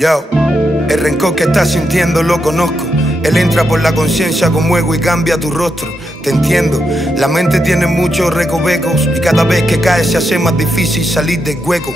Yo, el rencor que estás sintiendo lo conozco. Él entra por la conciencia como ego y cambia tu rostro. Te entiendo, la mente tiene muchos recovecos y cada vez que cae se hace más difícil salir del hueco.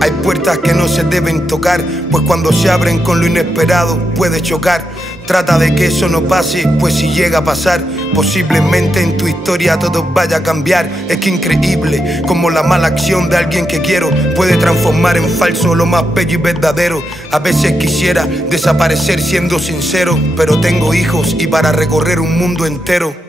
Hay puertas que no se deben tocar, pues cuando se abren con lo inesperado puede chocar. Trata de que eso no pase, pues si llega a pasar, posiblemente en tu historia todo vaya a cambiar. Es que increíble como la mala acción de alguien que quiero puede transformar en falso lo más bello y verdadero. A veces quisiera desaparecer siendo sincero, pero tengo hijos y para recorrer un mundo entero.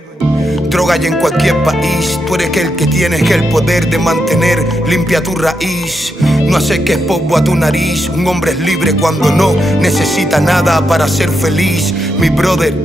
Droga y en cualquier país, tú eres el que tienes el poder de mantener limpia tu raíz. No hace que polvo a tu nariz. Un hombre es libre cuando no necesita nada para ser feliz. Mi brother,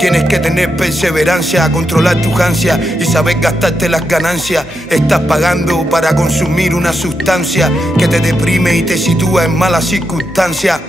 tienes que tener perseverancia, controlar tu ansias y saber gastarte las ganancias. Estás pagando para consumir una sustancia que te deprime y te sitúa en malas circunstancias.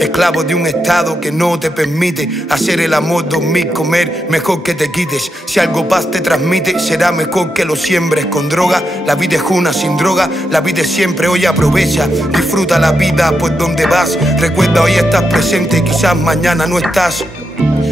Esclavo de un estado que no te permite hacer el amor, dormir, comer, mejor que te quites. Si algo paz te transmite, será mejor que lo siembres con droga. La vida es una sin droga, la vida siempre, hoy aprovecha. Disfruta la vida por donde vas. Recuerda, hoy estás presente, quizás mañana no estás.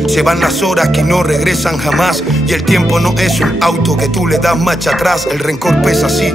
Se van las horas que no regresan jamás y el tiempo no es un auto que tú le das marcha atrás. El rencor pesa así,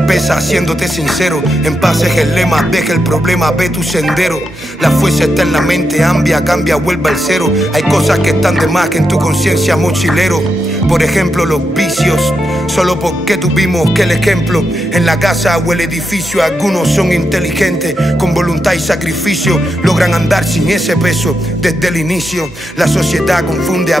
pesa haciéndote sincero. En paz es el lema, deja el problema, ve tu sendero. La fuerza está en la mente, cambia, cambia, vuelve al cero. Hay cosas que están de más que en tu conciencia mochilero. Por ejemplo, los vicios. Solo porque tuvimos que el ejemplo en la casa o el edificio, algunos son inteligentes, con voluntad y sacrificio, logran andar sin ese peso desde el inicio. La sociedad confunde a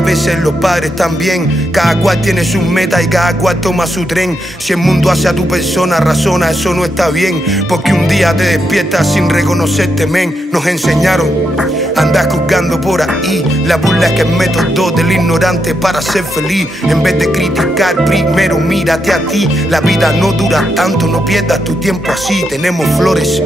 veces los padres también. Cada cual tiene su meta y cada cual toma su tren. Si el mundo hace a tu persona, razona, eso no está bien. Porque un día te despiertas sin reconocerte, men. Nos enseñaron. Andas juzgando por ahí. La burla es que el método del ignorante para ser feliz. En vez de criticar, primero mírate a ti. La vida no dura tanto, no pierdas tu tiempo así. Tenemos flores,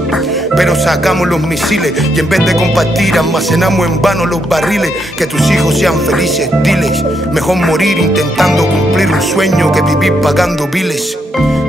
pero sacamos los misiles. Y en vez de compartir, almacenamos en vano los barriles. Que tus hijos sean felices, diles. Mejor morir intentando cumplir un sueño que vivir pagando biles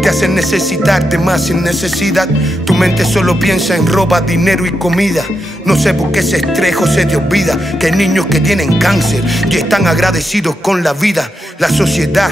te hacen necesitarte más sin necesidad. Tu mente solo piensa en ropa, dinero y comida. No sé por qué ese estrejo se te olvida que hay niños que tienen cáncer y están agradecidos con la vida. La sociedad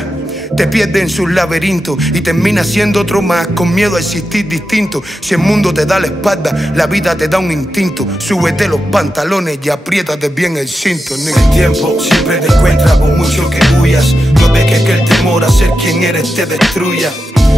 te pierde en sus laberintos y termina siendo otro más con miedo a existir distinto. Si el mundo te da la espalda, la vida te da un instinto. Súbete los pantalones y apriétate bien el cinto. El tiempo siempre te encuentra por mucho que huyas. No que, que el temor a ser quien eres te destruya.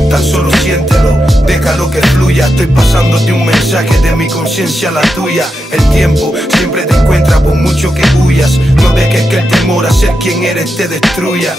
Tan solo siéntelo, déjalo que fluya. Estoy pasando de un mensaje de mi conciencia a la tuya. El tiempo siempre te encuentra por mucho que huyas. No dejes que el temor a ser quien eres te destruya.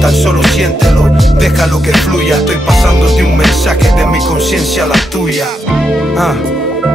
Tan solo siéntelo, déjalo que fluya. Estoy pasando de un mensaje de mi conciencia a la tuya. Ah,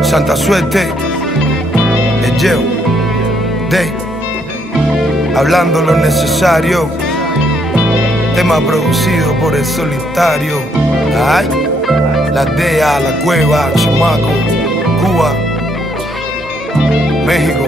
santa suerte. El de, hablando lo necesario. Tema producido por el solitario. Ay, la DEA, la cueva, chamaco, Cuba, México.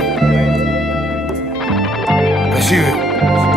Recibe.